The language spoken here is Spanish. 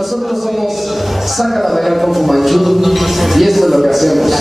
Nosotros somos Saca la Vega con Fumanchu y esto es lo que hacemos.